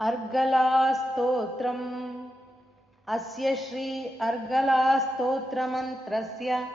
अर्गलास्तोत्रम्। अस्य श्री अर्गलास्तोत्रमन्त्रस्य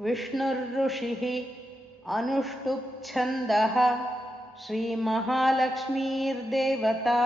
विष्णुर्ऋषिः अनुष्टुप्छन्दः। श्रीमहालक्ष्मीर्देवता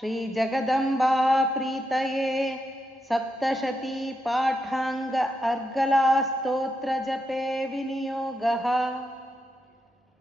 श्रीजगदम्बाप्रीतये सप्तशतीपाठाङ्ग अर्गलास्तोत्रजपे विनियोगः।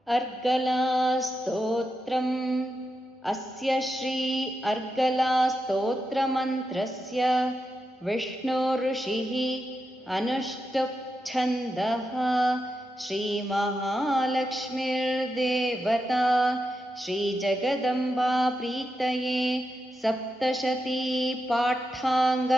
अर्गलास्तोत्रम् अस्य श्री अर्गलास्तोत्रमन्त्रस्य विष्णोऋषिः अनुष्टुप्छन्दः श्रीमहालक्ष्मीर्देवता श्रीजगदम्बाप्रीतये सप्तशतीपाठाङ्ग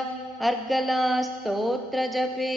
अर्गलास्तोत्रजपे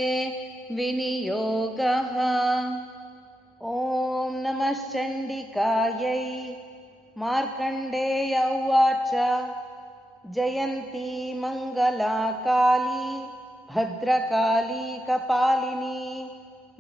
विनियोगः। ॐ नमश्चण्डिकायै मार्कण्डेय उवाच जयन्ती मङ्गलाकाली भद्रकाली कपालिनी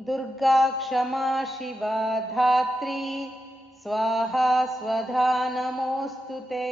दुर्गा क्षमा शिवा धात्री स्वाहा स्वधा नमोऽस्तु ते।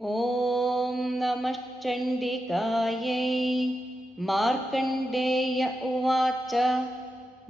ॐ नमश्चण्डिकायै मार्कण्डेय उवाच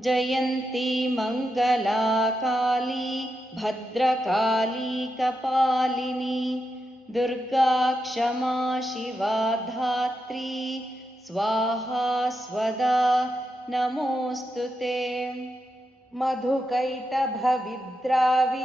जयन्ती मङ्गलाकाली भद्रकाली कपालिनी दुर्गा क्षमा शिवा धात्री स्वाहा स्वदा नमोऽस्तु ते। मधुकैटभविद्रावि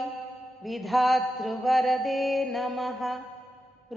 विधातृवरदे नमः।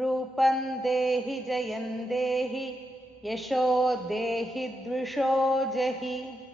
रूपं देहि जयं देहि यशो देहि द्विषो जहि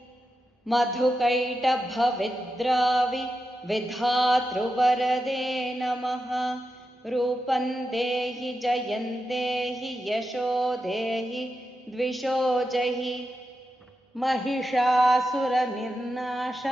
मधुकैटभविद्रावि विधातृवरदे नमः। रूपं देहि जयं देहि यशो देहि द्विषो जहि। महिषासुरनिर्नाश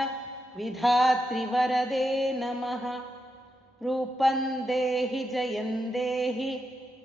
विधात्रिवरदे नमः। रूपं देहि जयं देहि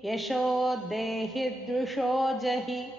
यशो देहि द्विषो जहि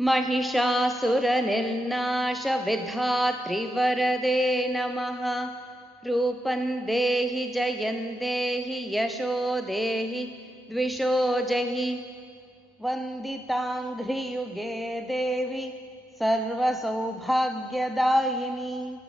महिषासुरनिर्नाशविधात्रिवरदे नमः। रूपं देहि जयं देहि यशो देहि द्विषो जहि। वन्दिताङ्घ्रियुगे देवि सर्वसौभाग्यदायिनी।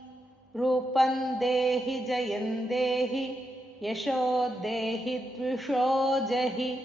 रूपं देहि जयं देहि यशो देहि द्विषो जहि।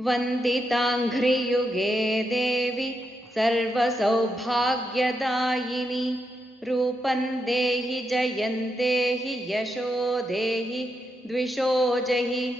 वन्दिताङ्घ्रियुगे देवि सर्वसौभाग्यदायिनि। रूपं देहि जयं देहि यशो देहि द्विषो जहि।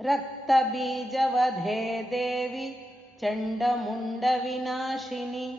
रक्तबीजवधे देवि चण्डमुण्डविनाशिनि।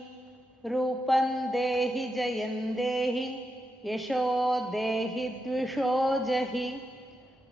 रूपं देहि जयं देहि यशो देहि द्विषो जहि।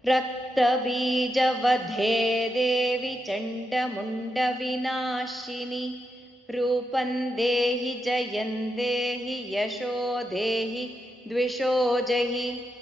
रक्तबीजवधे देवि चण्डमुण्डविनाशिनि रूपं देहि जयं देहि यशो देहि द्विषो जहि।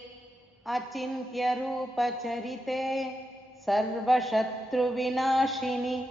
अचिन्त्यरूपचरिते सर्वशत्रुविनाशिनि।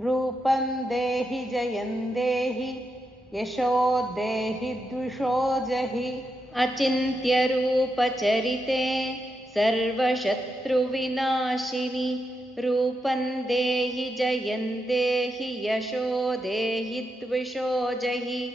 रूपं देहि जयं देहि यशो देहि द्विषो जहि। अचिन्त्यरूपचरिते सर्वशत्रुविनाशिनि रूपं देहि जयं देहि यशो देहि द्विषो जहि।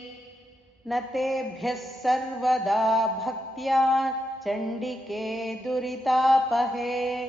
न तेभ्यः सर्वदा भक्त्या चण्डिके दुरितापहे।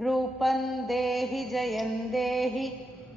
रूपं देहि जयं देहि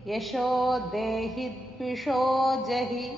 यशो देहि द्विषो जहि।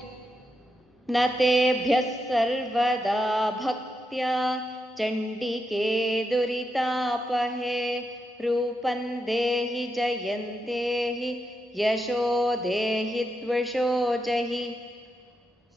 न तेभ्यः सर्वदा भक्त्या चण्डिके दुरितापहे रूपं देहि जयं देहि यशो देहि द्विषो जहि।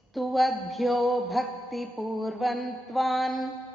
स्तुवद्भ्यो भक्तिपूर्वं त्वां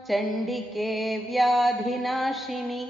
चण्डिके व्याधिनाशिनि।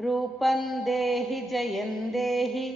रूपं देहि जयं देहि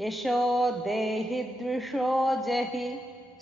यशो देहि द्विषो जहि।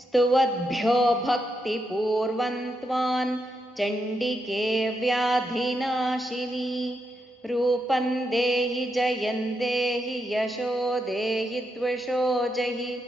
स्तुवद्भ्यो भक्तिपूर्वं त्वां चण्डिके व्याधिनाशिनि रूपं देहि जयं देहि यशो देहि द्विषो जहि।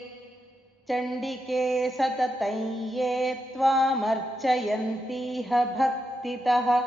चण्डिके सततं ये त्वामर्चयन्तीह भक्तितः।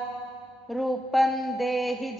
रूपं देहि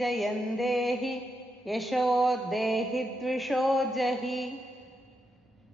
यशो देहि द्विषो जहि।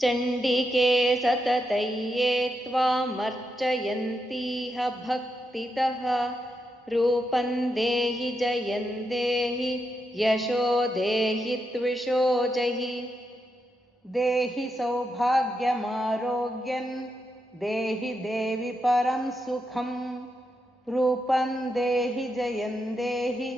चण्डिके सततये त्वामर्चयन्तीह भक्तितः रूपं देहि जयं देहि यशो देहि त्विषो जहि। देहि सौभाग्यमारोग्यं देहि देवि परं सुखं रूपं देहि जयं देहि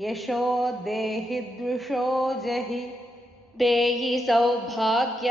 यशो देहि द्विषो जहि। देहि सौभाग्यमारोग्यं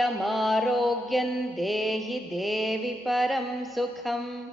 देहि देवि परं सुखं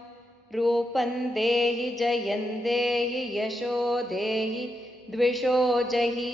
रूपं देहि जयं देहि यशो देहि द्विषो जहि